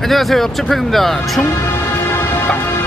안녕하세요. 옆집행입니다. 충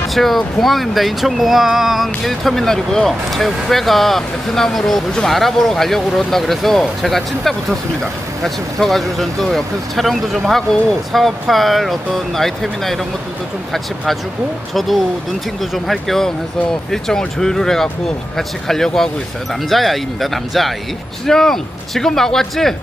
지금 공항입니다. 인천공항 1터미널이고요. 제 후배가 베트남으로 뭘 좀 알아보러 가려고 그런다 그래서 제가 찐따 붙었습니다. 같이 붙어가지고 전또 옆에서 촬영도 좀 하고 사업할 어떤 아이템이나 이런 것들도 좀 같이 봐주고 저도 눈팅도 좀 할 겸 해서 일정을 조율을 해갖고 같이 가려고 하고 있어요. 남자아이입니다. 남자아이. 신영 지금 막 왔지?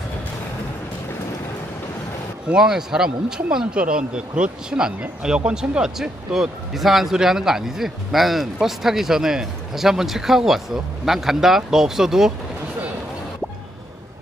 공항에 사람 엄청 많은 줄 알았는데 그렇진 않네? 아, 여권 챙겨왔지? 또 이상한 소리 하는 거 아니지? 나는 버스 타기 전에 다시 한번 체크하고 왔어. 난 간다. 너 없어도.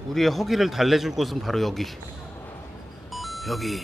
우리의 허기를 달래줄 곳은 바로 여기. 여기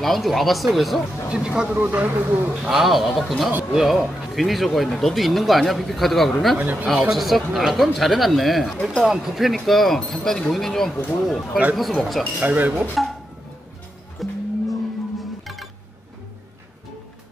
라운지 와봤어 그래서? PP카드로도 해보고 아 와봤구나 뭐야 괜히 저거 했네 너도 있는 거 아니야 PP카드가 그러면? 아니요, 아 PP카드가 없었어? 없어요. 아 그럼 잘해놨네 일단 뷔페니까 간단히 뭐 있는지만 보고 빨리 아, 퍼서 먹자 가위바위보?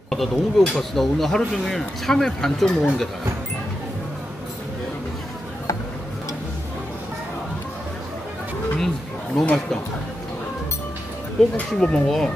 아, 나 너무 배고팠어. 나 오늘 하루 종일 3회 반쪽 먹은 게 다야. 음, 너무 맛있다. 꼭꼭 씹어 먹어.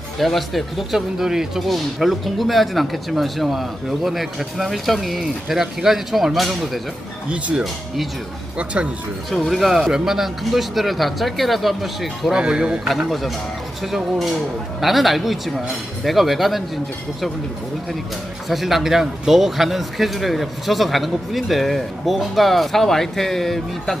내가 봤을 때 구독자분들이 조금 별로 궁금해하진 않겠지만 신영아 이번에 베트남 일정이 대략 기간이 총 얼마 정도 되죠? 2주요 2주 꽉 찬 2주요 그래서 우리가 웬만한 큰 도시들을 다 짧게라도 한 번씩 돌아보려고 네. 가는 거잖아. 구체적으로 나는 알고 있지만 내가 왜 가는지 이제 구독자분들이 모를 테니까. 사실 난 그냥 너 가는 스케줄에 그냥 붙여서 가는 것 뿐인데 뭔가 사업 아이템이 딱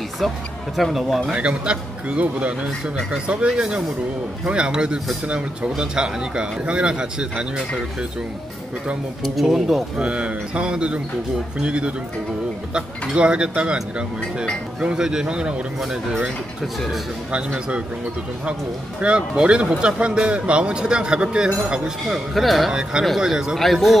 있어? 베트남에 넘어가면? 아니 그러니까 뭐딱 그거보다는 좀 약간 서베이 개념으로 형이 아무래도 베트남을 저보단 잘 아니까 형이랑 같이 다니면서 이렇게 좀 그것도 한번 보고 조언도 얻고. 네, 상황도 좀 보고 분위기도 좀 보고 뭐 딱 이거 하겠다가 아니라 뭐 이렇게 그러면서 이제 형이랑 오랜만에 이제 여행도 그치, 그치. 좀 다니면서 그런 것도 좀 하고 그냥 머리는 복잡한데 마음은 최대한 가볍게 해서 가고 싶어요 그래. 아니, 가는 그래. 거에 대해서 아니 뭐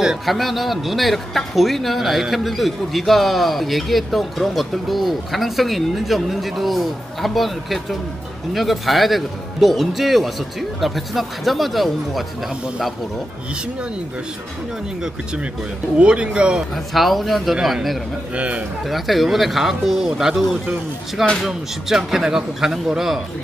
크게 가면은 눈에 이렇게 딱 보이는 네. 아이템들도 있고 네가 얘기했던 그런 것들도 가능성이 있는지 없는지도 한번 이렇게 좀 system 눈여겨 봐야 되거든. 너 언제 왔었지? 나 베트남 가자마자 온 것 같은데 한번 나 보러 20년인가 19년인가 그쯤일 거예요 5월인가 한 4, 5년 전에 네. 왔네 그러면. 네. 하여튼 요번에 가갖고 나도 좀 시간을 좀 쉽지 않게 내갖고 가는 거라 좀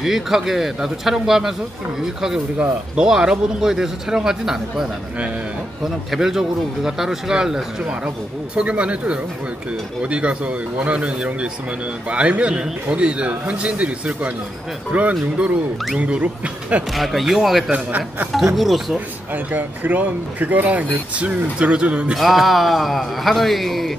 유익하게 나도 촬영도 하면서 좀 유익하게 우리가 너 알아보는 거에 대해서 촬영하진 않을 거야 나는 네. 어? 그거는 개별적으로 우리가 따로 시간을 내서 좀 알아보고 소개만 해줘요. 뭐 이렇게 어디 가서 원하는 이런 게 있으면은 뭐 알면은 거기 이제 현지인들이 있을 거 아니에요. 그런 용도로 용도로? 아 그러니까 이용하겠다는 거네 도구로서 아 그러니까 그런 그거랑 이제 짐 들어주는. 아 하노이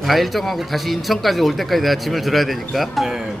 다 일정하고 다시 인천까지 올 때까지 내가 짐을 들어야 되니까 네.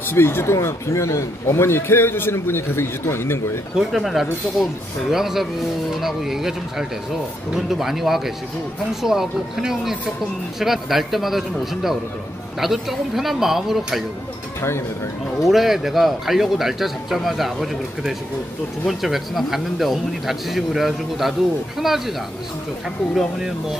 집에 2주 동안 비면은 어머니 케어해 주시는 분이 계속 2주 동안 있는 거예요. 그럴 때만 나도 조금 그 요양사분하고 얘기가 좀 잘 돼서 그분도 많이 와 계시고 형수하고 큰형이 조금 시간 날 때마다 좀 오신다 그러더라고 나도 조금 편한 마음으로 가려고 다행이네, 다행이네. 어, 올해 내가 가려고 날짜 잡자마자 아버지 그렇게 되시고 또 두 번째 베트남 갔는데 어머니 다치시고 그래가지고 나도 편하지가 않아 진짜 자꾸 우리 어머니는 뭐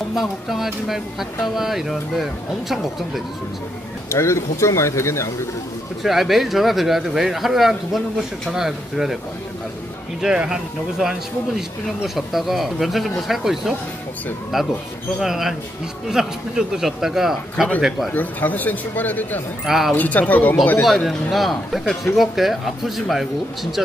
엄마 걱정하지 말고 갔다 와 이러는데 엄청 걱정되지 솔직히 아 그래도 걱정 많이 되겠네 아무리 그래도. 그치, 아 매일 전화 드려야 돼. 매일 하루에 한 두 번 정도씩 전화해서 드려야 될 것 같아. 가서. 이제 한 여기서 한 15분, 20분 정도 쉬었다가 면세점 뭐 살 거 있어? 없어요. 나도. 그러면 한 20분, 30분 정도 쉬었다가 가면 될 것 같아. 여기서 5시엔 출발해야 되지 않아요? 아, 우리 기차 타고 넘어가야 넘어가야. 되는구나. 하여튼 즐겁게 아프지 말고 진짜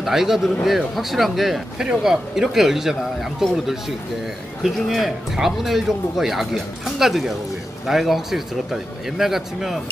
나이가 들은 게 확실한 게 캐리어가 이렇게 열리잖아. 양쪽으로 늘 수 있게. 그 중에 4분의 1 정도가 약이야. 한가득이야, 거기. 나이가 확실히 들었다니까. 옛날 같으면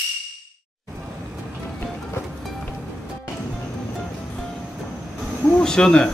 오 시원해.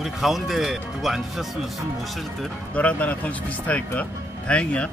우리 가운데 누구 앉으셨으면 숨못쉴 듯? 너랑 나랑 덩치 비슷하니까? 다행이야.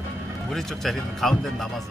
우리 쪽 자리는 가운데 남아서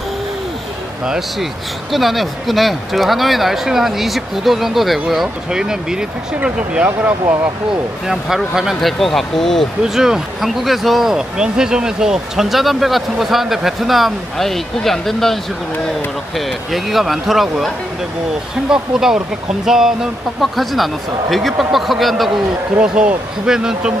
날씨 후끈하네 후끈해. 지금 하노이 날씨는 한 29도 정도 되고요. 저희는 미리 택시를 좀 예약을 하고 와갖고 그냥 바로 가면 될 것 같고. 요즘 한국에서 면세점에서 전자담배 같은 거 사는데 베트남 아예 입국이 안 된다는 식으로 이렇게 얘기가 많더라고요. 근데 뭐 생각보다 그렇게 검사는 빡빡하진 않았어요. 되게 빡빡하게 한다고 들어서 후배는 좀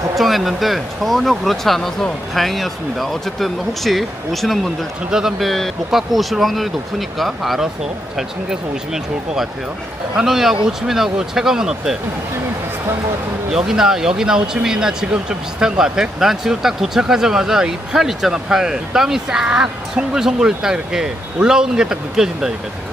걱정했는데 전혀 그렇지 않아서 다행이었습니다. 어쨌든 혹시 오시는 분들 전자담배 못 갖고 오실 확률 이 높으니까 알아서 잘 챙겨서 오시면 좋을 것 같아요. 하노이하고 호치민하고 체감은 어때? 느낌은 비슷 비슷한 거 같은데. 여기나 여기나 호치민이나 지금 좀 비슷한 것 같아? 난 지금 딱 도착하자마자 이 팔 있잖아 팔. 땀이 싹 송글송글 딱 이렇게 올라오는 게 딱 느껴진다니까 지금.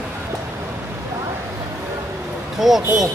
더워 더워.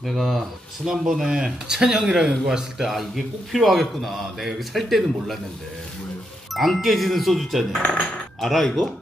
내가 지난번에 찬영이랑 여기 왔을 때 아 이게 꼭 필요하겠구나. 내가 여기 살 때는 몰랐는데 안 깨지는 소주잔이야 알아 이거?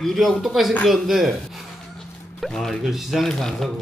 유리하고 똑같이 생겼는데 아 이걸 시장에서 안 사고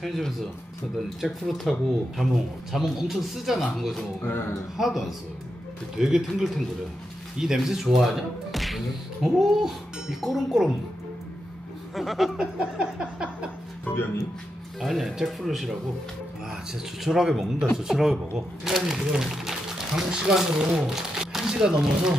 편의점에서 사더니 잭프루트하고 자몽 자몽 엄청 쓰잖아 한 거죠 네. 하나도 안 써. 되게 탱글탱글해 이 냄새 좋아하냐? 아니요. 오이 꼬름꼬름 두병이. 아니야 잭프루트라고 아 진짜 조촐하게 먹는다 조촐하게 먹어 시간이 지금 한국 시간으로 1시가 넘어서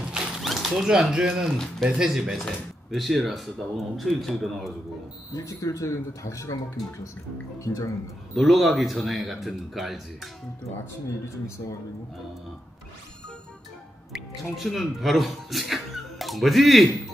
소주 안주에는 매세지 매세 몇 시에 일어났어? 나 오늘 엄청 일찍 일어나가지고 일찍 들어있는데 5시간밖에 못 잤어요. 긴장한다. 놀러 가기 전에 같은 거 알지? 또 아침에 일이 좀 있어가지고. 아. 청춘은 바로 뭐지?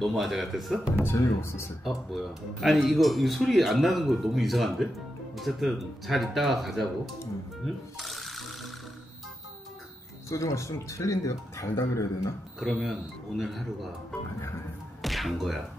너무 아재 같았어? 재미가 없었어요. 아 뭐야? 아니 이거 이 소리 안 나는 거 너무 이상한데? 어쨌든 잘 있다가 가자고. 응. 응? 소주 맛이 좀 틀린데요? 달다 그래야 되나? 그러면 오늘 하루가 아니야, 아니야. 단 거야.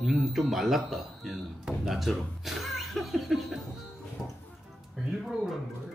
음 좀 말랐다 얘는 나처럼. 일부러 그러는 거예요?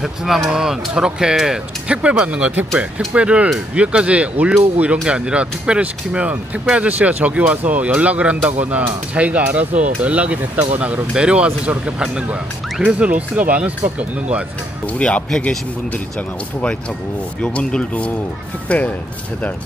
베트남은 저렇게 택배 받는 거야 택배. 택배를 위에까지 올려오고 이런 게 아니라 택배를 시키면 택배 아저씨가 저기 와서 연락을 한다거나 자기가 알아서 연락이 됐다거나 그럼 내려와서 저렇게 받는 거야. 그래서 로스가 많을 수밖에 없는 거 같아. 우리 앞에 계신 분들 있잖아 오토바이 타고. 요 분들도 택배 배달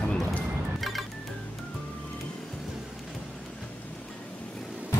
하는 거야.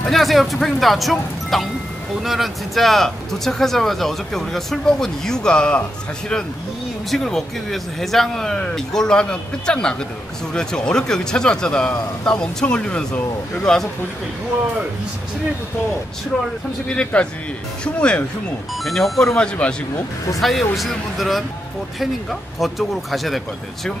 안녕하세요 옆집행입니다. 충땅 오늘은 진짜 도착하자마자 어저께 우리가 술 먹은 이유가 사실은 이 음식을 먹기 위해서 해장을 이걸로 하면 끝장나거든. 그래서 우리가 지금 어렵게 여기 찾아왔잖아. 땀 엄청 흘리면서. 여기 와서 보니까 6월 27일부터 7월 31일까지 휴무예요 휴무. 괜히 헛걸음하지 마시고. 그 사이에 오시는 분들은 또 텐인가? 그쪽으로 가셔야 될 것 같아요. 지금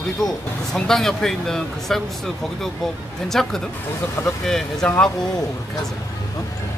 우리도 그 성당 옆에 있는 그 쌀국수 거기도 뭐 괜찮거든? 거기서 가볍게 해장하고 그렇게 하자. 어?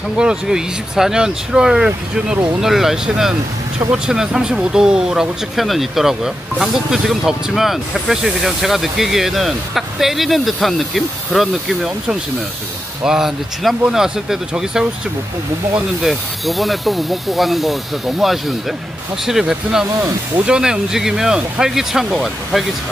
참고로 지금 24년 7월 기준으로 오늘 날씨는 최고치는 35도라고 찍혀는 있더라고요. 한국도 지금 덥지만 햇볕이 그냥 제가 느끼기에는 딱 때리는 듯한 느낌? 그런 느낌이 엄청 심해요, 지금. 와, 근데 지난번에 왔을 때도 저기 쌀국수집 못, 못 먹었는데 요번에 또 못 먹고 가는 거 진짜 너무 아쉬운데? 확실히 베트남은 오전에 움직이면 활기찬 것 같아요, 활기차.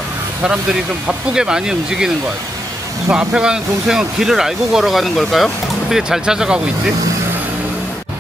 사람들이 좀 바쁘게 많이 움직이는 것 같아요. 저 앞에 가는 동생은 길을 알고 걸어가는 걸까요? 어떻게 잘 찾아가고 있지?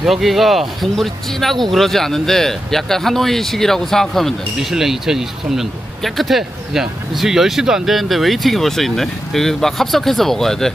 여기가 국물이 진하고 그러지 않은데 약간 하노이식이라고 생각하면 돼. 미슐랭 2023년도. 깨끗해, 그냥. 지금 10시도 안 되는데 waiting이 벌써 있네? 여기 막 합석해서 먹어야 돼.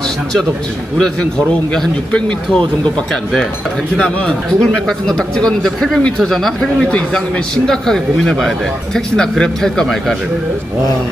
진짜 덥지. 우리가 지금 걸어온 게 한 600m 정도밖에 안 돼. 베트남은 구글맵 같은 거 딱 찍었는데 800m잖아? 800m 이상이면 심각하게 고민해봐야 돼. 택시나 그랩 탈까 말까를. 와,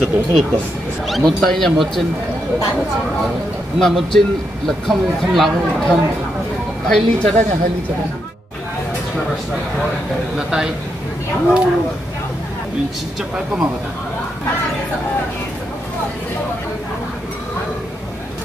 진짜 너무 덥다. 뭐 따이냐, 멋진. mà một trên là không không lòng không hai ly cho đó nha hai ly cho đó là tay 이 진짜 깔끔하거든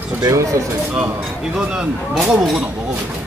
저 매운 소스. 어 이거는 먹어보고 너 먹어보고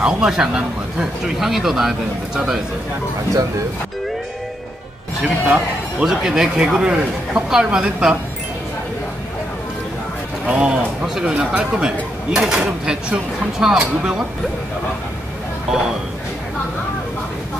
아무 맛이 안 나는 것 같아 좀 향이 더 나야 되는데 짜다 해서 안 짠데요? 재밌다. 어저께 내 개그를 평가할만 했다. 어, 확실히 그냥 깔끔해. 이게 지금 대충 3,500원? 어,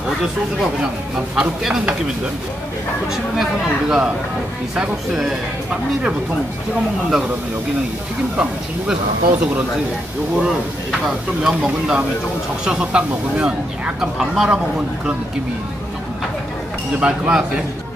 어제 소주가 그냥 난 바로 깨는 느낌인데? 호치민에서는 우리가 이 쌀국수에 빵미를 보통 찍어 먹는다 그러면 여기는 이 튀김빵 중국에서 가까워서 그런지 요거를 그러니까 좀면 먹은 다음에 조금 적셔서 딱 먹으면 약간 밥 말아 먹은 그런 느낌이 조금 나. 이제 말 그만할게.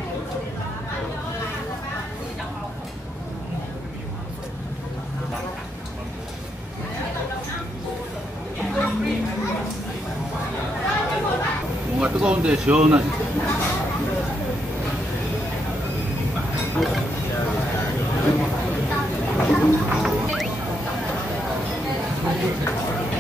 뜨거운데 시원하지.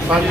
많이.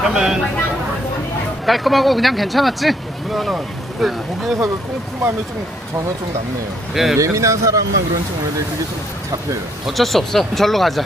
그러면 깔끔하고 그냥 괜찮았지? 무난한. 근데 거기에서 그 꼼꼼함이 좀 저는 좀 남네요. 예, 예민한 사람만 그런지 모르는데 그게 좀 잡혀요. 어쩔 수 없어. 절로 가자.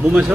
뭐 마셔?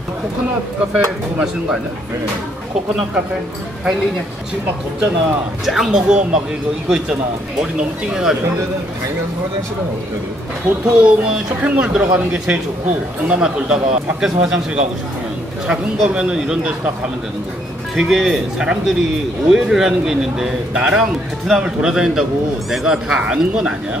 코코넛 카페 그거 마시는 거 아니야? 네. 코코넛 카페 하일리냐? 지금 막 덥잖아. 쫙 먹어 막 이거 이거 있잖아. 머리 너무 띵해가지고. 그런데는 다니면서 화장실은 어떻게 돼요? 보통은 쇼핑몰 들어가는 게 제일 좋고 동남아 돌다가 밖에서 화장실 가고 싶으면 작은 거면은 이런 데서 다 가면 되는 거고 되게 사람들이 오해를 하는 게 있는데 나랑 베트남을 돌아다닌다고 내가 다 아는 건 아니야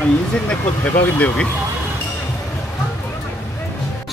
아니 인생 네컷 대박인데 여기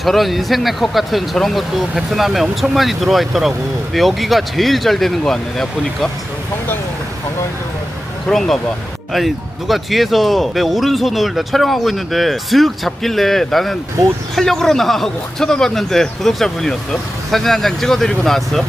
저런 인생 네컷 같은 저런 것도 베트남에 엄청 많이 들어와 있더라고 근데 여기가 제일 잘 되는 거 같네 내가 보니까 성당 관광객으로 그런가 봐. 아니 누가 뒤에서 내 오른손을 나 촬영하고 있는데 슥 잡길래 나는 뭐 하려 그러나 하고 확 쳐다봤는데 구독자분이었어. 사진 한 장 찍어드리고 나왔어.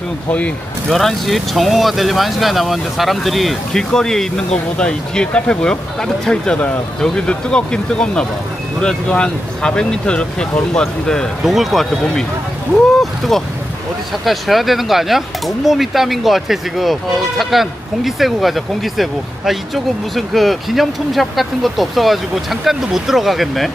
지금 거의 11시 정오가 되려면 1시간이 남았는데 사람들이 길거리에 있는 것보다 이 뒤에 카페 보여? 가득 차 있잖아. 여기도 뜨겁긴 뜨겁나 봐. 우리가 지금 한 400m 이렇게 걸은 것 같은데 녹을 것 같아 몸이. 우 뜨거. 어디 잠깐 쉬어야 되는 거 아니야? 온몸이 땀인 것 같아 지금 어, 잠깐 공기 쐬고 가자 공기 쐬고 아 이쪽은 무슨 그 기념품 샵 같은 것도 없어가지고 잠깐도 못 들어가겠네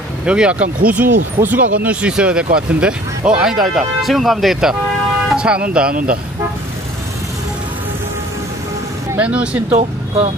여기 약간 고수 고수가 건널 수 있어야 될 것 같은데 어 아니다 아니다 지금 가면 되겠다 차 안 온다 안 온다 메뉴 신또 그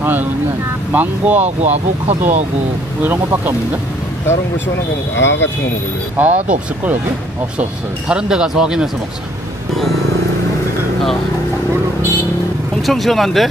아, 여기네. 망고하고 아보카도하고 뭐 이런 것밖에 없는데? 다른 거 시원한 거 먹, 아 같은 거 먹을래요? 아도 없을걸 여기? 없어 없어 다른 데 가서 확인해서 먹자 어. 엄청 시원한데?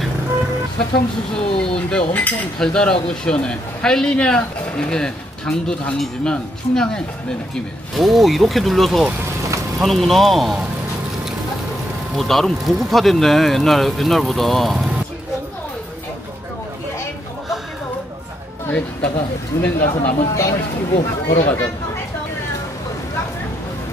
사탕수수인데 엄청 달달하고 시원해 하일리냐? 이게 당도 당이지만 청량해 내 느낌에 오 이렇게 눌려서 하는구나 오 나름 고급화됐네 옛날, 옛날보다 여기 갔다가 은행 가서 나머지 땀을 식히고 걸어가자.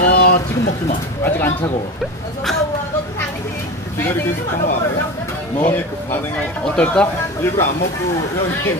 와 지금 먹지 마. 아직 안 차가워. 기다리고 있었던 거 알아요? 뭐? 형이 그 반응하고 어떨까? 일부러 안 먹고 형이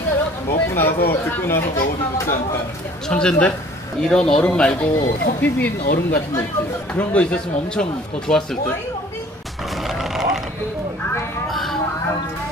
먹고 나서 듣고 나서 먹어도 좋지 않다. 천재인데? 이런 얼음 말고 커피 빈 얼음 같은 거 있지. 그런 거 있었으면 엄청 더 좋았을 듯.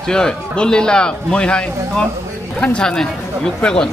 Chị ơi, 4 ly là 12 đúng không? 한 잔에 600원.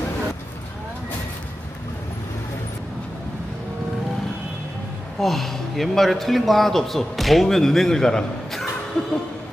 와, 옛말에 틀린 거 하나도 없어. 더우면 은행을 가라.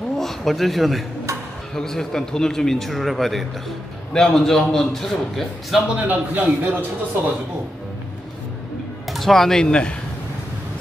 와, 완전 시원해. 여기서 일단 돈을 좀 인출을 해봐야 되겠다. 내가 먼저 한번 찾아볼게. 지난번에 난 그냥 이대로 찾았어가지고. 저 안에 있네.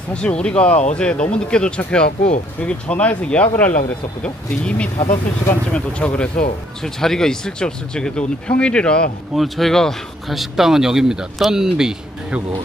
사실 우리가 어제 너무 늦게 도착해갖고 여기 전화해서 예약을 하려고 그랬었거든? 이미 닫았을 시간쯤에 도착을 해서 저 자리가 있을지 없을지 그래도 오늘 평일이라 오늘 저희가 갈 식당은 여기입니다 떤비 요거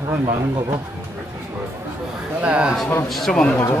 사람이 많은가 봐 아, 사람 진짜 많은가 봐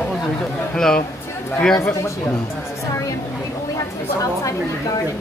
Hello Do you have a... 음. Sorry, we only have to go outside in the garden.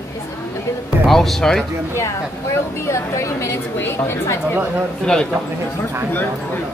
Outside? Yeah, or it will be a 30 minutes wait inside table. 기다릴까?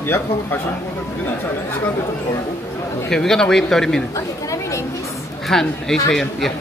예약하고 가시는 거는 그게 낫지 않아요? 시간도 좀 벌고. Okay, we're gonna wait 30 minutes Okay, can I have your name, please? 한 H-A-N 예.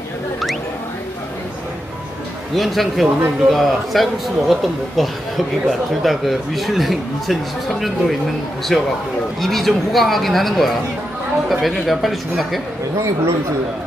우연찮게 오늘 우리가 쌀국수 먹었던 곳과 여기가 둘 다 그 미슐랭 2023년도에 있는 곳이어갖고 입이 좀 호강하긴 하는 거야 일단 메뉴 내가 빨리 주문할게 네, 형이 불러주세요.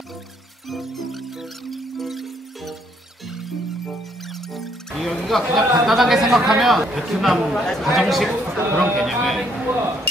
여기가 그냥 간단하게 생각하면 베트남 가정식 그런 개념이에요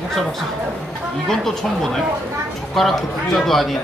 먹자 먹자 이건 또 처음 보네. 젓가락도 국자도 아닌.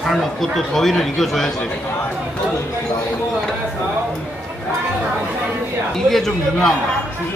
잘 먹고 또 더위를 이겨줘야지 이게 좀 유명한 거.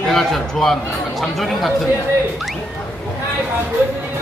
내가 제일 좋아하는 약간 장조림 같은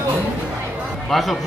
음? 맛이 없어.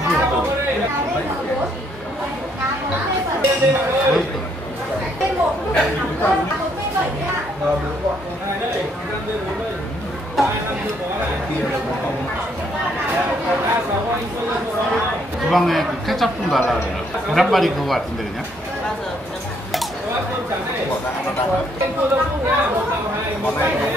그 방에 그 케첩 좀 달라 그래 계란말이 그거 같은데 그냥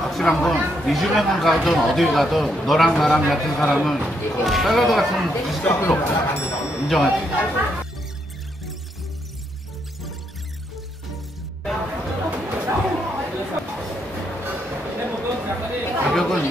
확실한 건 미슐랭을 가든 어딜 가든 너랑 나랑 같은 사람은 그 샐러드 같은 거 필요 없어 인정하지?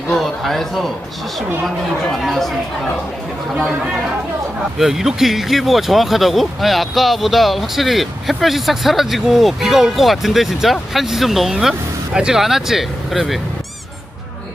이거 다 해서 75만 원이 좀안 나왔으니까 4만 원 정도 야 이렇게 일기예보가 정확하다고? 아니 아까보다 확실히 햇볕이 싹 사라지고 비가 올 것 같은데 진짜? 1시 좀 넘으면? 아직 안 왔지? 그래비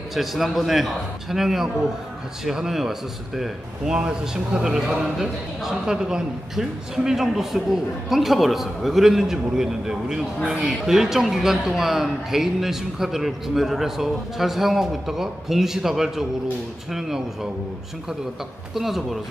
제가 지난번에 찬영이하고 같이 하노이에 왔었을 때 공항에서 심카드를 샀는데 심카드가 한 이틀? 3일 정도 쓰고 끊겨버렸어요 왜 그랬는지 모르겠는데 우리는 분명히 그 일정 기간 동안 돼 있는 심카드를 구매를 해서 잘 사용하고 있다가 동시다발적으로 찬영이하고 저하고 심카드가 딱 끊어져 버려서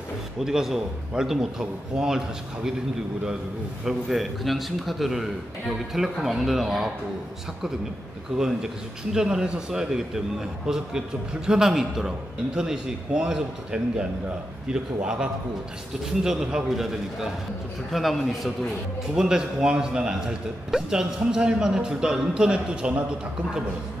어디 가서 말도 못하고 공항을 다시 가기도 힘들고 그래가지고 결국에 그냥 심카드를 여기 텔레콤 아무 데나 와갖고 샀거든요 그거는 이제 계속 충전을 해서 써야 되기 때문에 그래서 좀 불편함이 있더라고 인터 넷이 공항에서부터 되는 게 아니라 이렇게 와갖고 다시 또 충전을 하고 이래야 되니까 좀 불편함은 있어도 두 번 다시 공항에서 난 안 살 듯 진짜 한 3, 4일 만에 둘 다 인터넷도 전화도 다 끊겨버렸어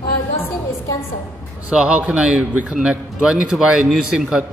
Uh, your SIM is cancelled. So how can I reconnect? Do I need to buy a new SIM card?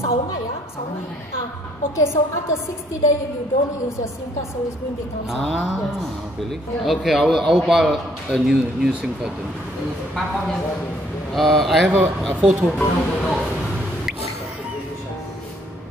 6 ngày á, 6 ngày. Ah, okay, so after 60 days, if you don't use your SIM card, so it will be cancelled. Yes. Ah, really? Okay, I will, I will buy a new new SIM card then. Uh, I have a, a photo.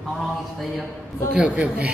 How long is stay here? Okay, okay, okay.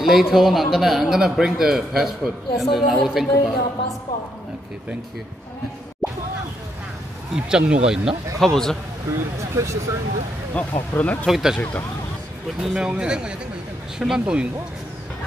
Later on, I'm gonna I'm gonna bring the passport Yeah, and so then I will think about your it. passport. Okay, thank you. 입장료가 있나? 가보자. 그 티켓이 써있는데? 어, 어 그러네? 저기 있다, 저기 있다. 한 명에 7만 동인가?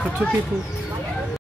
그 two people.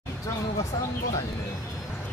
입장료가 싼 건 아니네.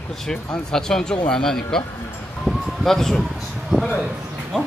그렇지. 한 4천 원 조금 안 하니까. 나도 줘. 어?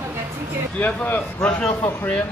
Do you have a brochure for Korean?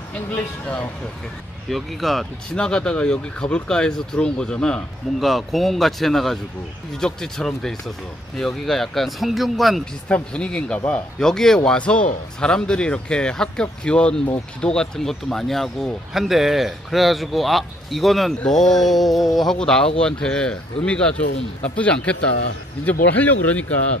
English? 아, 오케이, 오케이. 여기가 지나가다가 여기 가볼까 해서 들어온 거잖아. 뭔가 공원같이 해놔가지고 유적지처럼 돼 있어서 여기가 약간 성균관 비슷한 분위기인가 봐. 여기에 와서 사람들이 이렇게 합격 기원 뭐 기도 같은 것도 많이 하고 한데 그래가지고 아 이거는 너하고 나하고한테 의미가 좀 나쁘지 않겠다. 이제 뭘 하려고 그러니까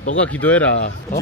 너가 기도해라. 어?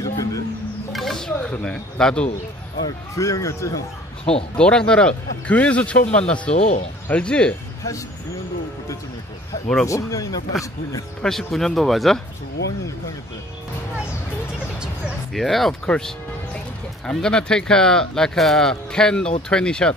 그러네. 나도 아, 교회 형이었죠, 형. 어, 너랑 나랑 교회에서 처음 만났어. 알지? 89년도 그때쯤일 거. 뭐라고? 10년이나 89년. 89년도 맞아? 저 5학년 6학년 때. Yeah, of course. I'm gonna take a like a 10 or 20 shot.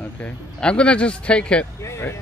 Okay. I'm gonna just take it. Right?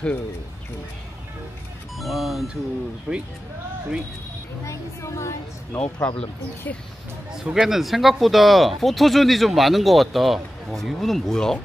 Two, two. One, two, three. Three. Thank you so much. No problem. 속에는 생각보다 포토존이 좀 많은 것 같다. 와, 이분은 뭐야?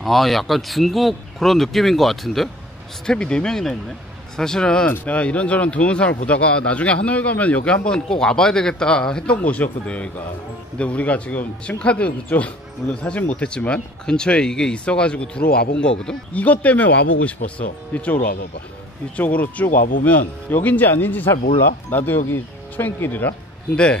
아, 약간 중국 그런 느낌인 것 같은데? 스텝이 4명이나 있네. 사실은 내가 이런저런 동영상을 보다가 나중에 하노이 가면 여기 한번 꼭 와봐야 되겠다 했던 곳이었거든, 여기가. 근데 우리가 지금 심카드 그쪽, 물론 사진 못했지만 근처에 이게 있어가지고 들어와 본 거거든? 이것 때문에 와보고 싶었어. 이쪽으로 와봐봐. 이쪽으로 쭉 와보면 여긴지 아닌지 잘 몰라. 나도 여기 초행길이라. 근데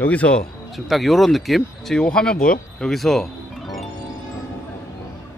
여기서 지금 딱 요런 느낌? 지금 요 화면 보여? 여기서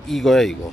이거야 이거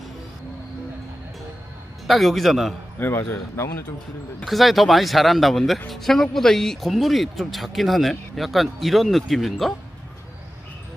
딱 여기잖아 네, 맞아요. 나무는 좀 틀린데. 그 사이 더 많이 자란다 본데? 생각보다 이 건물이 좀 작긴 하네 약간 이런 느낌인가?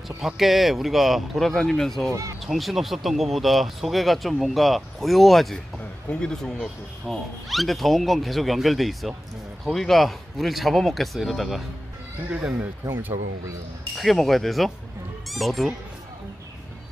저 밖에 우리가 돌아다니면서 정신없었던 것보다 소개가 좀 뭔가 고요하지. 네, 공기도 좋은 것 같고. 어 근데 더운 건 계속 연결돼 있어? 네, 거기가 우릴 잡아먹겠어 이러다가. 힘들겠네. 형을 잡아먹으려면. 크게 먹어야 돼서? 너도?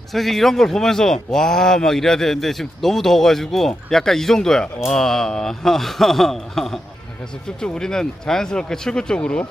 사실 이런 걸 보면서 와 막 이래야 되는데 지금 너무 더워가지고 약간 이 정도야. 와. 그래서 쭉쭉 우리는 자연스럽게 출구 쪽으로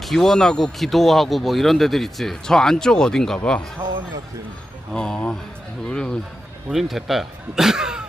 기원하고 기도하고 뭐 이런 데들 있지. 저 안쪽 어딘가 봐. 사원 같은. 어, 우리, 우린 됐다. 야.